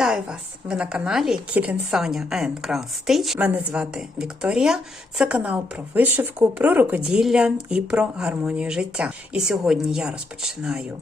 Вітаю вас! Ви на каналі Кітен Соня and Crown Stitch. Мене звати Вікторія. Це канал про вишивку, про рукоділля і про гармонію життя. І сьогодні я розпочинаю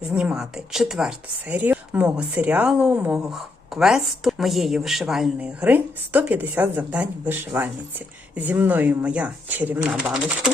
знімати четверту серію мого серіалу, мого квесту, моєї вишивальної гри 150 завдань вишивальниці. Зі мною моя чарівна баночка.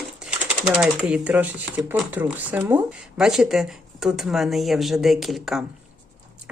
Давайте її трошечки потрусимо. Бачите, тут в мене є вже декілька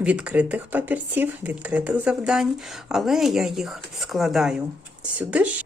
відкритих папірців, відкритих завдань, але я їх складаю сюди ж,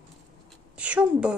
щоб,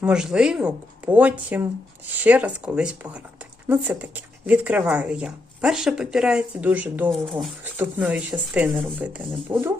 можливо, потім ще раз колись пограти. Ну, це таке. Відкриваю я перший папірець, дуже довго вступної частини робити не буду.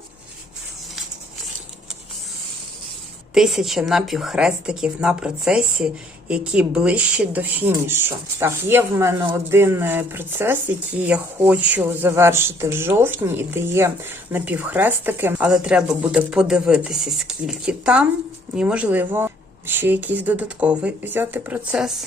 Тисяча напівхрестиків на процесі, які ближчі до фінішу. Так, є в мене один е, процес, який я хочу завершити в жовтні, і дає напівхрестики, але треба буде подивитися, скільки там, і, можливо, ще якийсь додатковий взяти процес.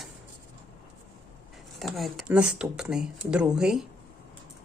Давайте наступний другий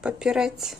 папірець.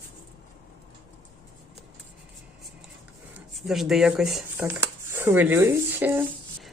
Завжди якось так хвилююче.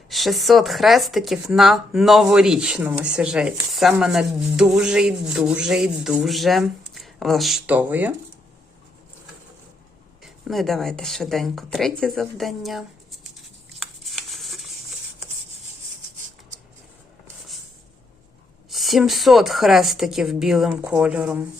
600 хрестиків на новорічному сюжеті. Це мене дуже дуже дуже влаштовує. Ну і давайте швиденько третє завдання. Сімсот хрестиків білим кольором.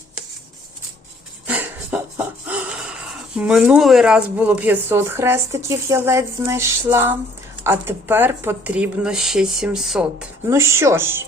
Минулий раз було 500 хрестиків, я ледь знайшла, а тепер потрібно ще 700. Ну що ж,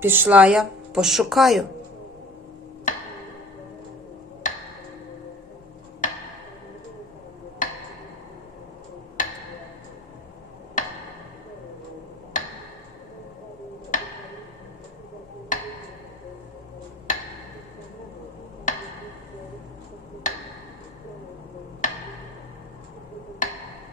пішла я, пошукаю.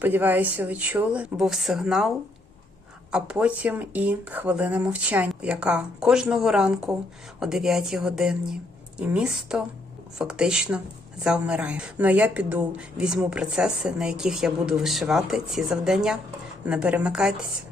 Сподіваюся, ви чули. Був сигнал, а потім і хвилина мовчання, яка кожного ранку о 9 годині, і місто фактично завмирає. Ну а я піду, візьму процеси, на яких я буду вишивати ці завдання. Не перемикайтеся.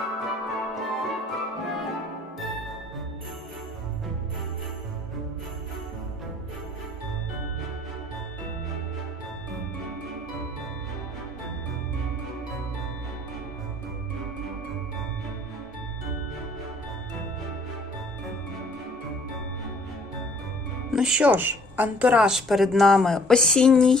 Що ж, антураж перед нами осінній,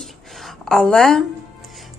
але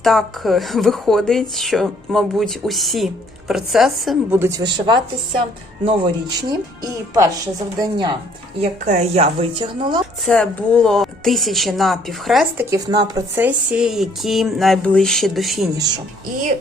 так е, виходить, що, мабуть, усі процеси будуть вишиватися новорічні. І перше завдання, яке я витягнула, це було тисячі напівхрестиків на процесі, які найближчі до фінішу. І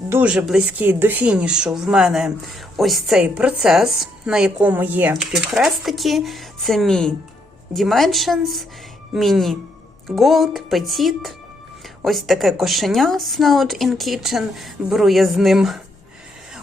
дуже близький до фінішу в мене ось цей процес, на якому є півхрестики. Це мій Dimensions, Mini Gold, Petit. Ось таке кошеня Snout in Kitchen. Беру з ним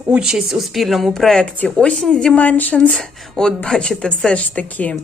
участь у спільному проєкті Осінь Dimensions. От, бачите, все ж таки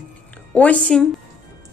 осінь.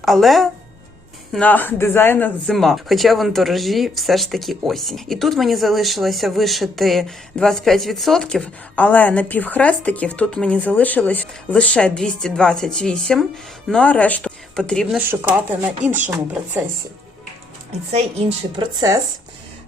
Але на дизайнах зима, хоча в антуражі все ж таки осінь. І тут мені залишилося вишити 25%, але на півхрестиків тут мені залишилось лише 228, ну а решту потрібно шукати на іншому процесі. І цей інший процес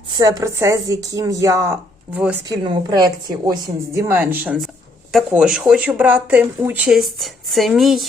це процес, з яким я в спільному проєкті Осінь з Dimensions також хочу брати участь. Це мій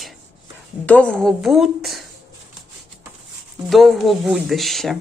довгобуд довгобудище.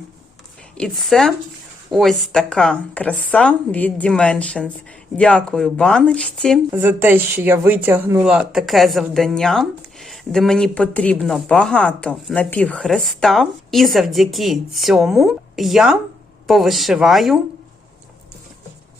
І це ось така краса від Dimensions. Дякую баночці за те, що я витягнула таке завдання, де мені потрібно багато напівхреста. І завдяки цьому я повишиваю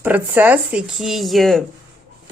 процес, який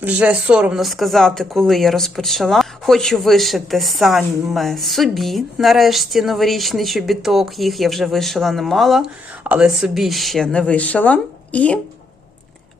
вже соромно сказати, коли я розпочала. Хочу вишити саме собі, нарешті, новорічний чобіток. Їх я вже вишила немало, але собі ще не вишила. І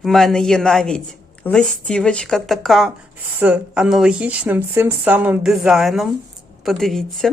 в мене є навіть листівочка така з аналогічним цим самим дизайном. Подивіться.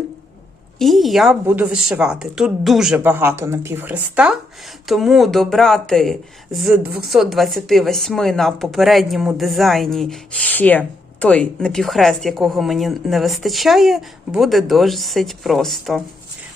І я буду вишивати. Тут дуже багато напівхреста, тому добрати з 228 на попередньому дизайні ще той напівхрест, якого мені не вистачає, буде досить просто.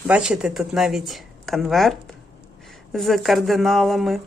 Бачите, тут навіть конверт з кардиналами.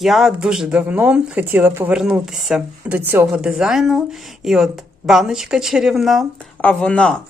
Я дуже давно хотіла повернутися до цього дизайну, і от баночка чарівна, а вона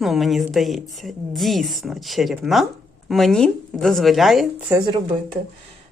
ну мені здається, дійсно чарівна, мені дозволяє це зробити.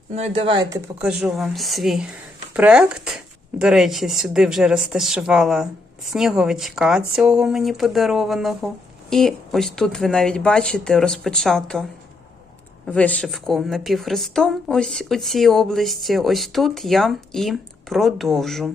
Ну і давайте покажу вам свій проект. До речі, сюди вже розташувала сніговичка цього мені подарованого. І ось тут ви навіть бачите розпочато вишивку напівхрестом, ось у цій області. Ось тут я і продовжу.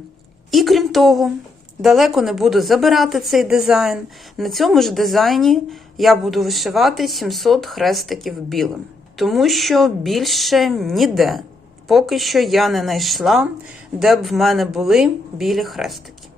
І крім того, далеко не буду забирати цей дизайн. На цьому ж дизайні я буду вишивати 700 хрестиків білим, тому що більше ніде. Поки що я не знайшла, де б в мене були білі хрестики.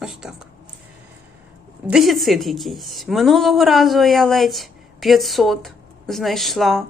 Ось так. Дефіцит якийсь. Минулого разу я ледь 500 знайшла.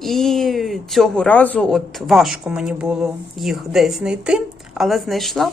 І цього разу от важко мені було їх десь знайти, але знайшла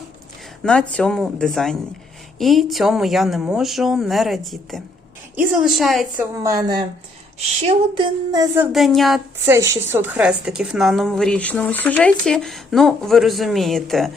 на цьому дизайні. І цьому я не можу не радіти. І залишається в мене ще одне завдання це 600 хрестиків на новорічному сюжеті. Ну, ви розумієте,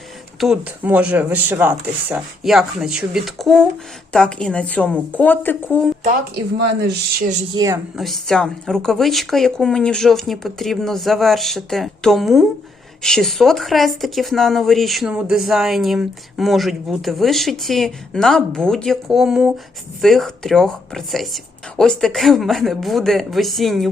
тут може вишиватися як на чобітку, так і на цьому котику. Так, і в мене ще ж є ось ця рукавичка, яку мені в жовтні потрібно завершити. Тому 600 хрестиків на новорічному дизайні можуть бути вишиті на будь-якому з цих трьох процесів. Ось таке в мене буде в осінню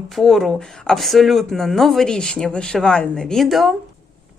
пору абсолютно новорічне вишивальне відео.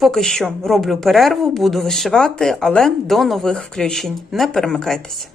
Поки що роблю перерву, буду вишивати, але до нових включень. Не перемикайтеся.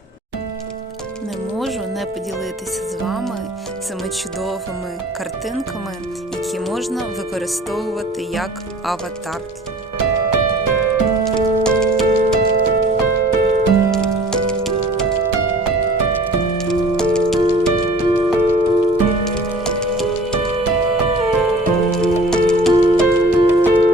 Не можу не поділитися з вами цими чудовими картинками, які можна використовувати як аватарки.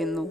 Хеллоуіну.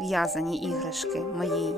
В'язані іграшки моєї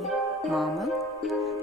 мами,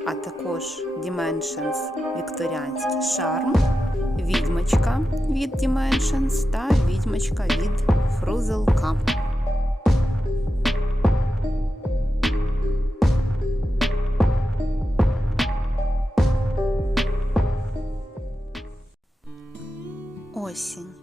а також Dimensions Вікторіанський шарм, відьмочка від Dimensions та відьмочка від Фрузелка. Осінь.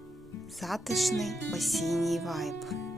Затишний осінній вайб.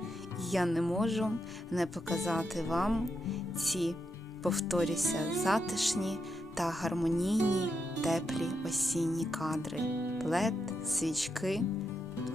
Я не можу не показати вам ці, повторюся, затишні та гармонійні теплі осінні кадри, плед, свічки.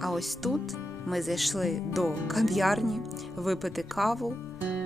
А ось тут ми зайшли до кав'ярні випити каву,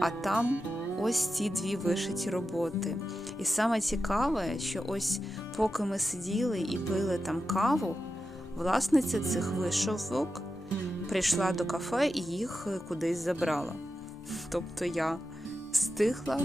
а там ось ці дві вишиті роботи. І саме цікаве, що ось поки ми сиділи і пили там каву, власниця цих вишивок прийшла до кафе і їх кудись забрала. Тобто я встигла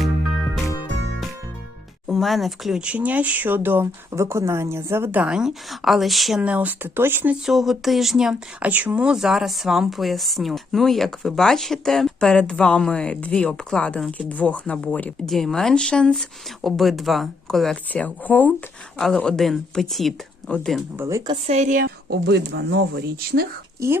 мене включення щодо виконання завдань, але ще не остаточно цього тижня. А чому зараз вам поясню? Ну, як ви бачите, перед вами дві обкладинки двох наборів Dimensions, обидва колекція Hold, але один Petit, один велика серія, обидва новорічних. І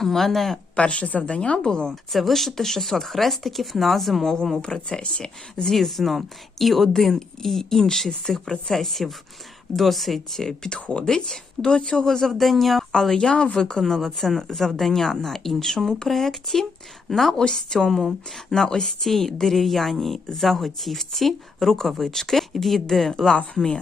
у мене перше завдання було це вишити 600 хрестиків на зимовому процесі. Звісно, і один, і інший з цих процесів досить підходить до цього завдання, але я виконала це завдання на іншому проєкті, на ось цьому, на ось цій дерев'яній заготівці рукавички від Love Me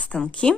станки.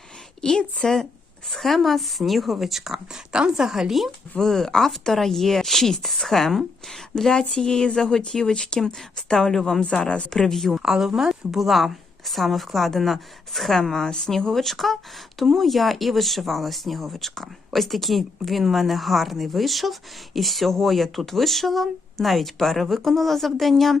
І це схема сніговичка. Там взагалі в автора є шість схем для цієї заготівочки. Вставлю вам зараз прев'ю. Але в мене була саме вкладена схема сніговичка, тому я і вишивала сніговичка. Ось такий він в мене гарний вийшов, і всього я тут вишила. Навіть перевиконала завдання,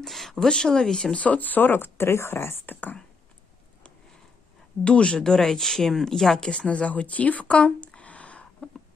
вишила 843 хрестика. Дуже, до речі, якісна заготівка,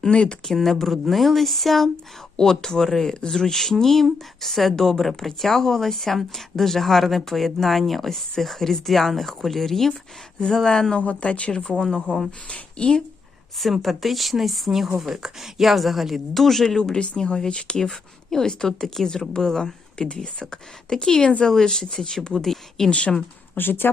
нитки не бруднилися, отвори зручні, все добре притягувалося. Дуже гарне поєднання ось цих різдвяних кольорів зеленого та червоного. І симпатичний сніговик. Я взагалі дуже люблю сніговичків. І ось тут такий зробила підвісок. Такий він залишиться, чи буде іншим життя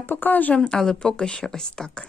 покаже, але поки що ось так.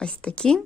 Ось такі.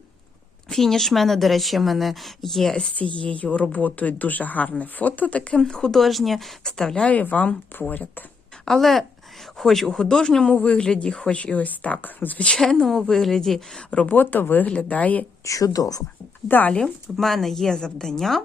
Фініш мене, до речі, в мене є з цією роботою дуже гарне фото, таке художнє, вставляю вам поряд. Але хоч у художньому вигляді, хоч і ось так, у звичайному вигляді, робота виглядає чудово. Далі в мене є завдання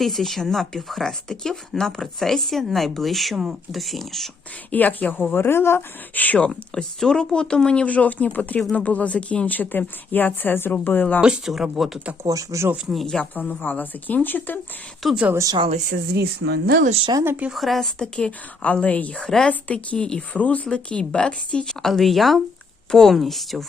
тисяча напівхрестиків на процесі найближчому до фінішу. І як я говорила, що ось цю роботу мені в жовтні потрібно було закінчити, я це зробила. Ось цю роботу також в жовтні я планувала закінчити. Тут залишалися, звісно, не лише напівхрестики, але й хрестики, і фрузлики, і бекстіч. Але я повністю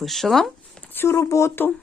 вишила цю роботу.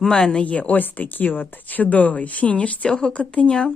В мене є ось такий от чудовий фініш цього котеня.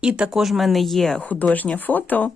І також в мене є художнє фото.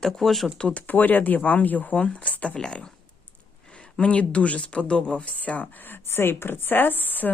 Також тут поряд я вам його вставляю. Мені дуже сподобався цей процес.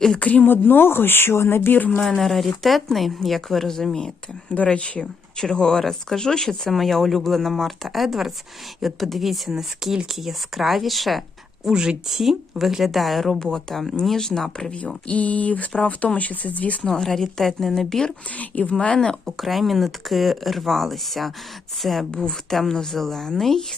Е, Крім одного, що набір в мене раритетний, як ви розумієте. До речі, черговий раз скажу, що це моя улюблена Марта Едвардс. І от подивіться, наскільки яскравіше у житті виглядає робота, ніж на прев'ю. І справа в тому, що це, звісно, раритетний набір, і в мене окремі нитки рвалися. Це був темно-зелений,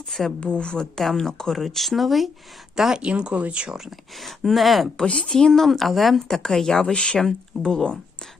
це був темно-коричневий та інколи чорний. Не постійно, але таке явище було.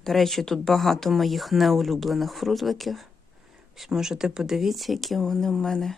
До речі, тут багато моїх неулюблених фрузликів. Ось можете подивіться, які вони в мене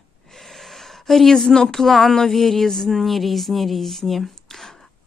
різнопланові, різні, різні, різні.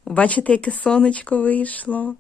Бачите, яке сонечко вийшло?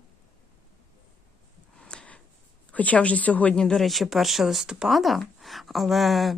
Хоча вже сьогодні, до речі, 1 листопада, але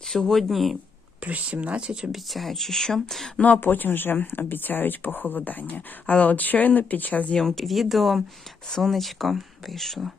сьогодні плюс 17 обіцяють, чи що. Ну, а потім вже обіцяють похолодання. Але от щойно під час зйомки відео сонечко вийшло.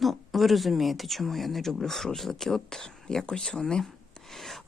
Ну, ви розумієте, чому я не люблю фрузлики. От якось вони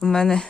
в мене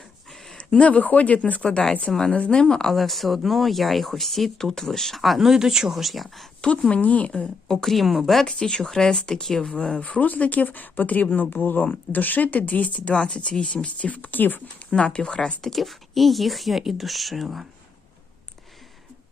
не виходять, не складається в мене з ними, але все одно я їх усі тут вишила. А ну і до чого ж я? Тут мені, е, окрім бекстічу, хрестиків, е, фрузликів, потрібно було дошити 228 стівків напівхрестиків, і їх я і дошила.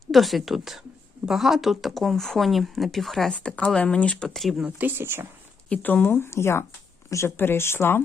Досить тут багато в такому фоні напівхрестик, але мені ж потрібно тисяча. І тому я вже перейшла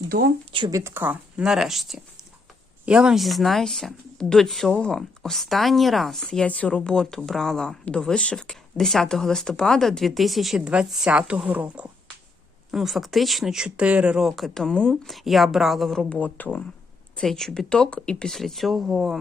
до чобітка. Нарешті. Я вам зізнаюся, до цього останній раз я цю роботу брала до вишивки 10 листопада 2020 року. Ну, фактично, 4 роки тому я брала в роботу цей чобіток, і після цього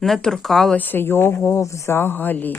не торкалася його взагалі.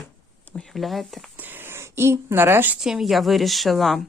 Уявляєте? І нарешті я вирішила,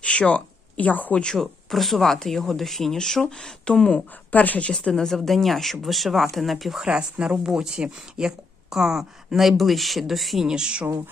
що я хочу просувати його до фінішу. Тому перша частина завдання, щоб вишивати на півхрест на роботі, яка найближче до фінішу,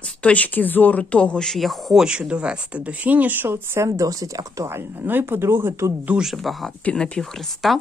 з точки зору того, що я хочу довести до фінішу, це досить актуально. Ну і по-друге, тут дуже багато пі- напівхреста.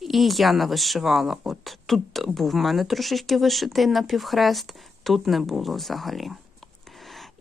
І я навишивала. От тут був в мене трошечки вишитий напівхрест, тут не було взагалі.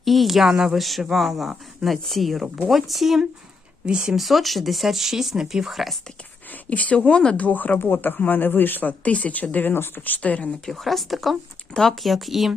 І я навишивала на цій роботі 866 напівхрестиків. І всього на двох роботах в мене вийшло 1094 напівхрестика, так як і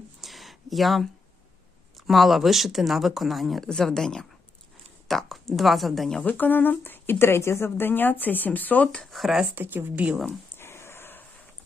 я мала вишити на виконання завдання. Так, два завдання виконано. І третє завдання це 700 хрестиків білим.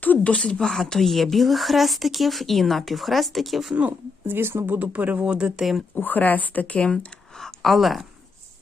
Тут досить багато є білих хрестиків і напівхрестиків. Ну, звісно, буду переводити у хрестики. Але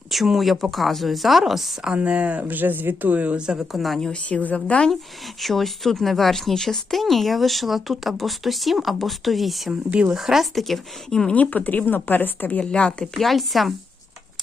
чому я показую зараз, а не вже звітую за виконання усіх завдань, що ось тут на верхній частині я вишила тут або 107, або 108 білих хрестиків, і мені потрібно переставляти п'яльця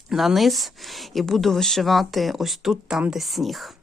на низ і буду вишивати ось тут, там, де сніг.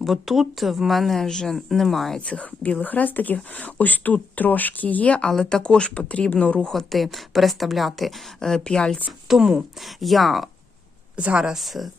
Бо тут в мене вже немає цих білих хрестиків. Ось тут трошки є, але також потрібно рухати, переставляти е, п'яльці. Тому я зараз е,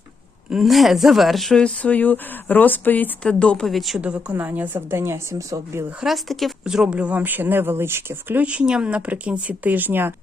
не завершую свою розповідь та доповідь щодо виконання завдання 700 білих хрестиків. Зроблю вам ще невеличке включення наприкінці тижня.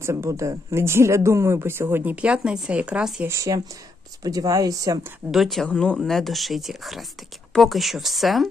Це буде неділя, думаю, бо сьогодні п'ятниця. Якраз я ще сподіваюся дотягну недошиті хрестики. Поки що все,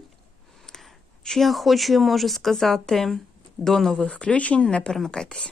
що я хочу і можу сказати. До нових включень, не перемикайтеся.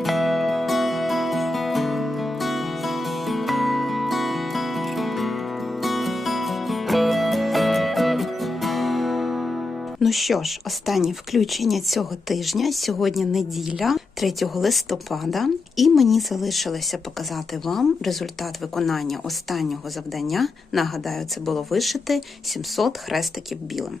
Ну що ж, останнє включення цього тижня. Сьогодні неділя, 3 листопада, і мені залишилося показати вам результат виконання останнього завдання. Нагадаю, це було вишити 700 хрестиків білим.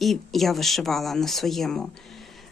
І я вишивала на своєму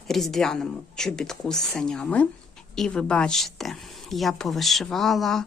різдвяному чобітку з санями. І ви бачите, я повишивала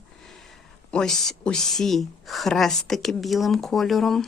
ось усі хрестики білим кольором.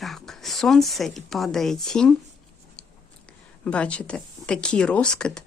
Так, сонце і падає тінь. Бачите, такий розкид.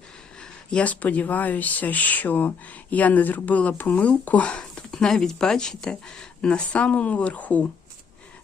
Я сподіваюся, що я не зробила помилку. Тут навіть, бачите, на самому верху,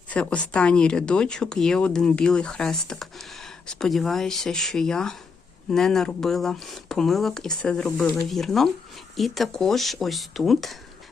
це останній рядочок, є один білий хрестик. Сподіваюся, що я не наробила помилок і все зробила вірно. І також ось тут.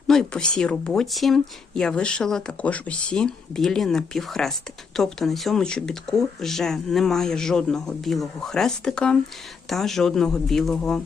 Ну і по всій роботі я вишила також усі білі напівхрестики. Тобто на цьому чобітку вже немає жодного білого хрестика та жодного білого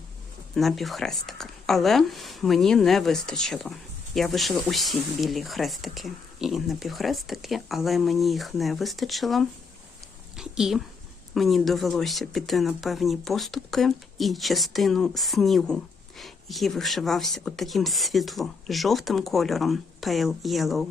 напівхрестика. Але мені не вистачило. Я вишила усі білі хрестики і напівхрестики, але мені їх не вистачило. І мені довелося піти на певні поступки і частину снігу який вишивався от таким світло-жовтим кольором Pale Yellow.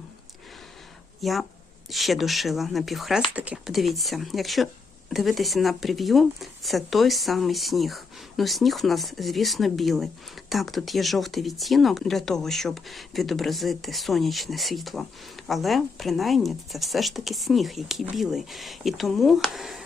Я ще дошила напівхрестики. Подивіться, якщо дивитися на прев'ю, це той самий сніг. Ну, сніг у нас, звісно, білий. Так, тут є жовтий відтінок для того, щоб відобразити сонячне світло. Але, принаймні, це все ж таки сніг, який білий. І тому,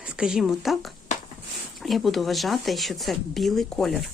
скажімо так, я буду вважати, що це білий колір.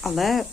Але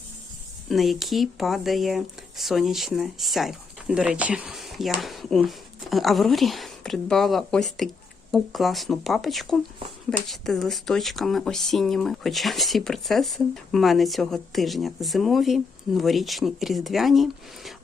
на який падає сонячне сяйво. До речі, я у Аврорі придбала ось таку класну папочку, бачите, з листочками осінніми. Хоча всі процеси в мене цього тижня зимові, новорічні, різдвяні,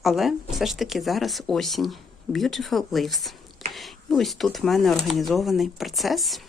але все ж таки зараз осінь. Beautiful Leaves. І ось тут в мене організований процес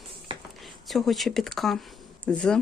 цього чобітка з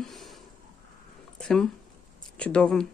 цим чудовим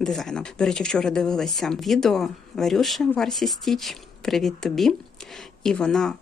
дизайном. До речі, вчора дивилася відео Варюши Варсі Стіч. Привіт тобі! І вона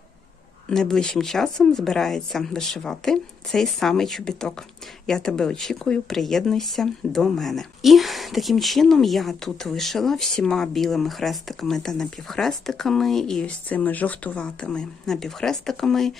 найближчим часом збирається вишивати цей самий чобіток. Я тебе очікую, приєднуйся до мене. І таким чином я тут вишила всіма білими хрестиками та напівхрестиками, і ось цими жовтуватими напівхрестиками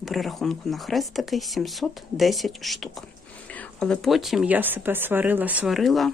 у перерахунку на хрестики 710 штук. Але потім я себе сварила, сварила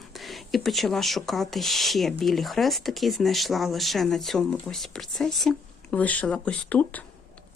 і почала шукати ще білі хрестики. Знайшла лише на цьому ось процесі. Вишила ось тут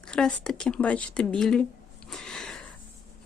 хрестики, бачите, білі.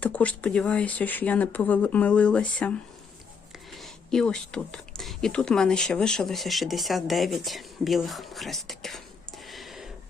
Також сподіваюся, що я не помилилася. І ось тут. І тут в мене ще вишилося 69 білих хрестиків.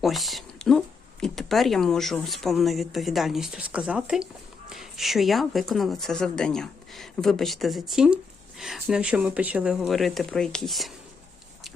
Ось. Ну, і тепер я можу з повною відповідальністю сказати, що я виконала це завдання. Вибачте за тінь. Ну, якщо ми почали говорити про якісь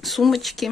сумочки,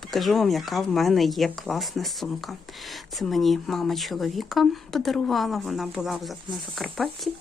покажу вам, яка в мене є класна сумка. Це мені мама чоловіка подарувала, вона була на Закарпатті.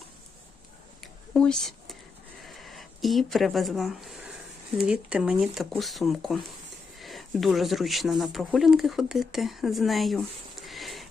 Ось. І привезла звідти мені таку сумку. Дуже зручно на прогулянки ходити з нею.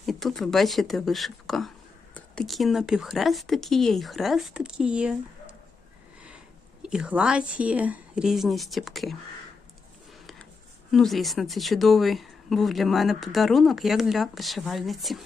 І тут ви бачите вишивка. Такі напівхрестики є, і хрестики є, і гладь є, різні стіпки. Ну, звісно, це чудовий був для мене подарунок, як для вишивальниці.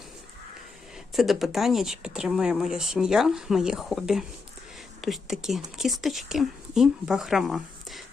Це до питання, чи підтримує моя сім'я, моє хобі. Тут такі кісточки і бахрома.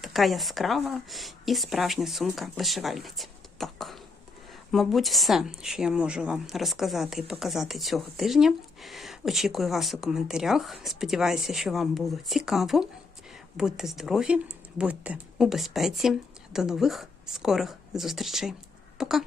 Така яскрава і справжня сумка вишивальниці. Так, мабуть, все, що я можу вам розказати і показати цього тижня. Очікую вас у коментарях. Сподіваюся, що вам було цікаво. Будьте здорові, будьте у безпеці. До нових скорих зустрічей. Пока!